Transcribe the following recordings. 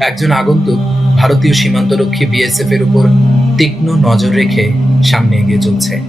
একজন আগন্তুক ভারতীয় সীমান্তরক্ষী বিএসএফ এর উপর তীক্ষ্ণ নজর রেখে সামনে এগিয়ে চলছে।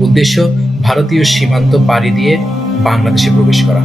উদ্দেশ্য, ভারতীয় সীমান্ত পাড়ি দিয়ে বাংলাদেশে প্রবেশ করা।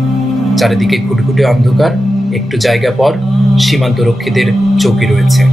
চারিদিকে ঘুটঘুটে অন্ধকার, একটু জায়গা পর সীমান্তরক্ষীদের চৌকি রয়েছে।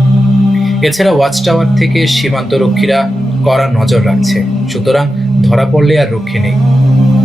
এছাড়া ওয়াচ টাওয়ার থেকে সীমান্তরক্ষীরা কড়া নজর রাখছে। সুতরাং ধরা পড়লে আর রক্ষী নেই।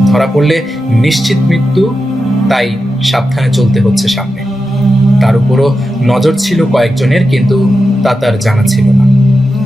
ধরা পড়লে নিশ্চিত মৃত্যু, তাই সাবধানে চলতে হচ্ছে সামনে। তার উপরও নজর ছিল কয়েকজনের, কিন্তু তা তার জানা ছিল না।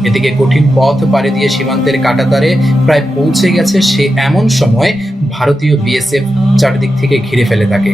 এদিকে কঠিন পথ পাড়ি দিয়ে সীমান্তের কাটাতারে প্রায় পৌঁছে গেছে সে এমন সময় ভারতীয় বিএসএফ চারদিক থেকে ঘিরে ফেলে তাকে।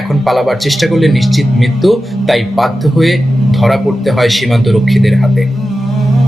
এখন পালাবার চেষ্টা করলে নিশ্চিত মৃত্যু, তাই বাধ্য হয়ে ধরা পড়তে হয় সীমান্ত রক্ষীদের হাতে।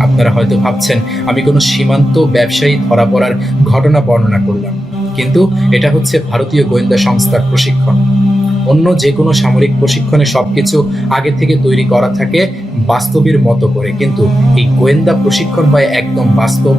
আপনারা হয়তো ভাবছেন, আমি কোনো সীমান্ত ব্যবসায়ী ধরা পড়ার ঘটনা বর্ণনা করলাম। কিন্তু এটা হচ্ছে ভারতীয় গোয়েন্দা সংস্থার প্রশিক্ষণ। অন্য যে কোনো সামরিক প্রশিক্ষণে সবকিছু আগে থেকে তৈরি করা থাকে বাস্তবের মতো করে। কিন্তু এই গোয়েন্দা প্রশিক্ষণ হয় একদম বাস্তব।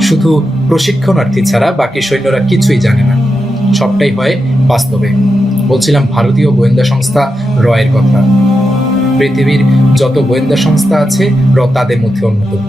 শুধু প্রশিক্ষণার্থী ছাড়া বাকি সৈন্যরা কিছুই জানে না। সবটাই হয় বাস্তবে। বলছিলাম ভারতীয় গোয়েন্দা সংস্থা রয়ের কথা। পৃথিবীর যত গোয়েন্দা সংস্থা আছে, র তাদের মধ্যে অন্যতম।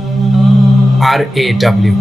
R A W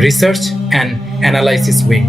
research and analysis wing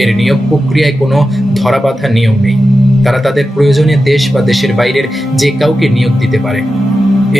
এর নিয়োগ প্রক্রিয়ায় কোনো ধরাবাঁধা নিয়ম নেই। তারা তাদের প্রয়োজনে দেশ বা দেশের বাইরের যে কাউকে নিয়োগ দিতে পারে।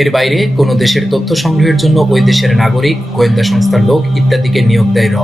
এর বাইরে কোনো দেশের তথ্য সংগ্রহের জন্য ওই দেশের নাগরিক, গোয়েন্দা সংস্থার লোক ইত্যাদিকে নিয়োগ দেয় র।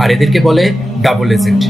আর এদেরকে বলে ডাবল এজেন্ট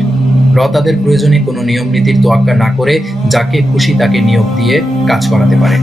র তাদের প্রয়োজনে কোনো নিয়ম নীতির তোয়াক্কা না করে যাকে খুশি তাকে নিয়োগ দিয়ে কাজ করাতে পারে।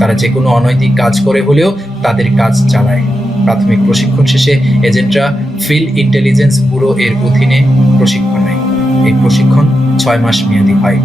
তারা যে কোনো অনৈতিক কাজ করে হলেও তাদের কাজ চালায়। প্রাথমিক প্রশিক্ষণ শেষে এজেন্টরা ফিল্ড ইন্টেলিজেন্স ব্যুরো এর অধীনে প্রশিক্ষণ নেয়। এই প্রশিক্ষণ ছয় মাস মেয়াদী হয়।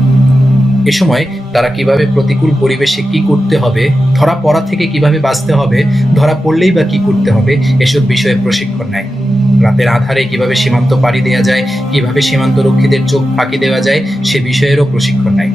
এ সময় তারা কীভাবে প্রতিকূল পরিবেশে কি করতে হবে, ধরা পড়া থেকে কীভাবে বাঁচতে হবে, ধরা পড়লেই বা কি করতে হবে, এসব বিষয়ে প্রশিক্ষণ নেয়। রাতের আধারে কীভাবে সীমান্ত পাড়ি দেওয়া যায়, কীভাবে সীমান্ত রক্ষীদের চোখ ফাঁকি দেওয়া যায়, সে বিষয়েরও প্রশিক্ষণ নেয়।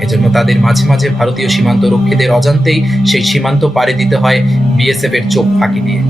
এজন্য তাদের মাঝে মাঝে ভারতীয় সীমান্ত রক্ষীদের অজান্তেই সেই সীমান্ত পাড়ি দিতে হয় বিএসএফ এর চোখ ফাঁকি দিয়ে।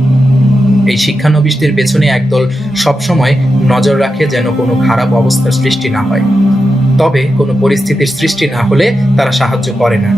এই শিক্ষানবিশদের পেছনে একদল সবসময় নজর রাখে যেন কোনো খারাপ অবস্থার সৃষ্টি না হয়। তবে কোনো পরিস্থিতির সৃষ্টি না হলে তারা সাহায্য করে না।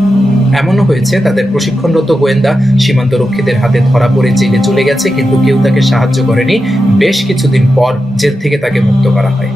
এমনও হয়েছে, তাদের প্রশিক্ষণরত গোয়েন্দা সীমান্ত রক্ষীদের হাতে ধরা পড়ে জেলে চলে গেছে, কিন্তু কেউ তাকে সাহায্য করেনি। বেশ কিছুদিন পর জেল থেকে তাকে মুক্ত করা হয়।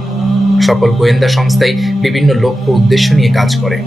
সকল গোয়েন্দা সংস্থাই বিভিন্ন লক্ষ্য উদ্দেশ্য নিয়ে কাজ করে।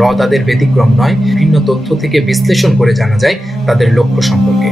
র তাদের ব্যতিক্রম নয়, বিভিন্ন তথ্য থেকে বিশ্লেষণ করে জানা যায় তাদের লক্ষ্য সম্পর্কে।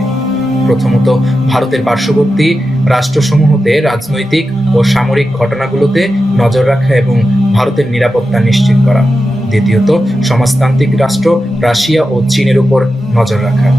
প্রথমত, ভারতের পার্শ্ববর্তী রাষ্ট্রসমূহতে রাজনৈতিক ও সামরিক ঘটনাগুলোতে নজর রাখা এবং ভারতের নিরাপত্তা নিশ্চিত করা। দ্বিতীয়ত, সমাজতান্ত্রিক রাষ্ট্র রাশিয়া ও চীনের উপর নজর রাখা।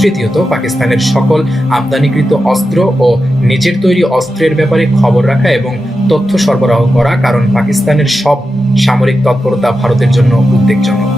তৃতীয়ত, পাকিস্তানের সকল আমদানিকৃত অস্ত্র ও নিজের তৈরি অস্ত্রের ব্যাপারে খবর রাখা এবং তথ্য সরবরাহ করা কারণ পাকিস্তানের সব সামরিক তৎপরতা ভারতের জন্য উদ্বেগজনক।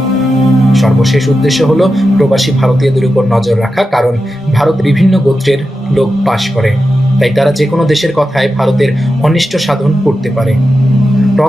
সর্বশেষ উদ্দেশ্য হলো প্রবাসী ভারতীয়দের উপর নজর রাখা, কারণ ভারত বিভিন্ন গোত্রের লোক বাস করে। তাই তারা যে কোনো দেশের কথায় ভারতের অনিষ্ট সাধন করতে পারে।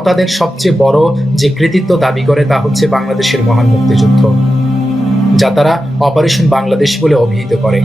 তাদের সবচেয়ে বড় যে কৃতিত্ব দাবি করে তা হচ্ছে বাংলাদেশের মহান মুক্তিযুদ্ধ, যা তারা অপারেশন বাংলাদেশ বলে অভিহিত করে।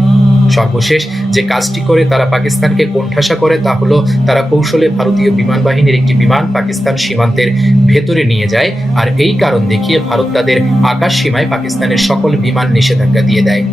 সর্বশেষ যে কাজটি করে তারা পাকিস্তানকে কোণঠাসা করে তা হলো তারা কৌশলে ভারতীয় বিমান বাহিনীর একটি বিমান পাকিস্তান সীমান্তের ভেতরে নিয়ে যায় আর এই কারণ দেখিয়ে ভারত তাদের আকাশ সীমায় পাকিস্তানের সকল বিমান নিষেধাজ্ঞা দিয়ে দেয়।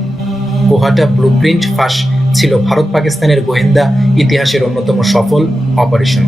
কোহাটা ব্লুপ্রিন্ট ফাঁস ছিল ভারত পাকিস্তানের গোয়েন্দা ইতিহাসের অন্যতম সফল অপারেশন।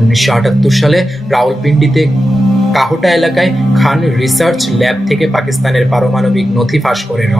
উনিশশো আটাত্তর সালে রাওয়ালপিন্ডিতে কাহোটা এলাকায় খান রিসার্চ ল্যাব থেকে পাকিস্তানের পারমাণবিক নথি ফাঁস করে র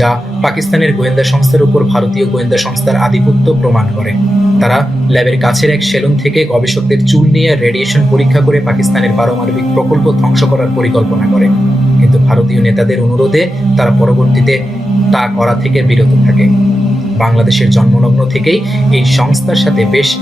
যা পাকিস্তানের গোয়েন্দা সংস্থার উপর ভারতীয় গোয়েন্দা সংস্থার আধিপত্য প্রমাণ করে। তারা ল্যাবের কাছের এক সেলুন থেকে গবেষকদের চুল নিয়ে রেডিয়েশন পরীক্ষা করে পাকিস্তানের পারমাণবিক প্রকল্প ধ্বংস করার পরিকল্পনা করে। কিন্তু ভারতীয় নেতাদের অনুরোধে তারা পরবর্তীতে তা করা থেকে বিরত থাকে। বাংলাদেশের জন্মলগ্ন থেকেই এই সংস্থার সাথে বেশ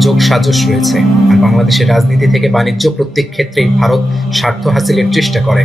যোগ সাজস রয়েছে। আর বাংলাদেশের রাজনীতি থেকে বাণিজ্য প্রত্যেক ক্ষেত্রেই ভারত স্বার্থ হাসিলের চেষ্টা করে।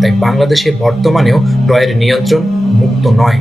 তাই বাংলাদেশে বর্তমানেও রয়ের নিয়ন্ত্রণ মুক্ত নয়।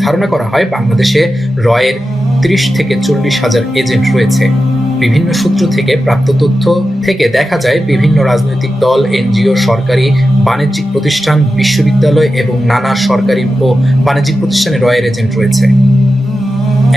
ধারণা করা হয়, বাংলাদেশে রয়ের ত্রিশ থেকে চল্লিশ হাজার এজেন্ট রয়েছে। বিভিন্ন সূত্র থেকে প্রাপ্ত তথ্য থেকে দেখা যায়, বিভিন্ন রাজনৈতিক দল, এনজিও, সরকারি বাণিজ্যিক প্রতিষ্ঠান, বিশ্ববিদ্যালয় এবং নানা সরকারি ও বাণিজ্যিক প্রতিষ্ঠানে রয়ের এজেন্ট রয়েছে।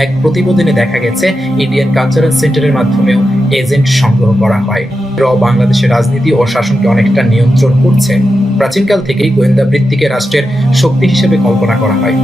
এক প্রতিবেদনে দেখা গেছে ইন্ডিয়ান কালচারাল সেন্টারের মাধ্যমেও এজেন্ট সংগ্রহ করা হয়। র বাংলাদেশের রাজনীতি ও শাসনকে অনেকটা নিয়ন্ত্রণ করছে। প্রাচীনকাল থেকেই গোয়েন্দা বৃত্তিকে রাষ্ট্রের শক্তি হিসেবে কল্পনা করা হয়।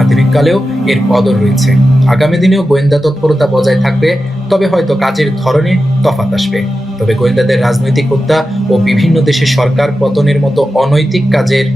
আধুনিক কালেও এর কদর রয়েছে। আগামী দিনেও গোয়েন্দা তৎপরতা বজায় থাকবে, তবে হয়তো কাজের ধরনে তফাত আসবে। তবে গোয়েন্দাদের রাজনৈতিক হত্যা ও বিভিন্ন দেশে সরকার পতনের মতো অনৈতিক কাজের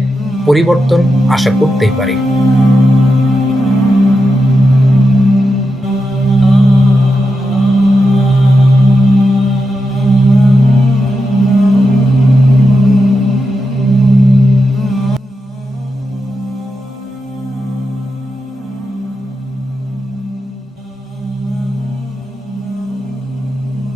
পরিবর্তন আশা করতেই পারি।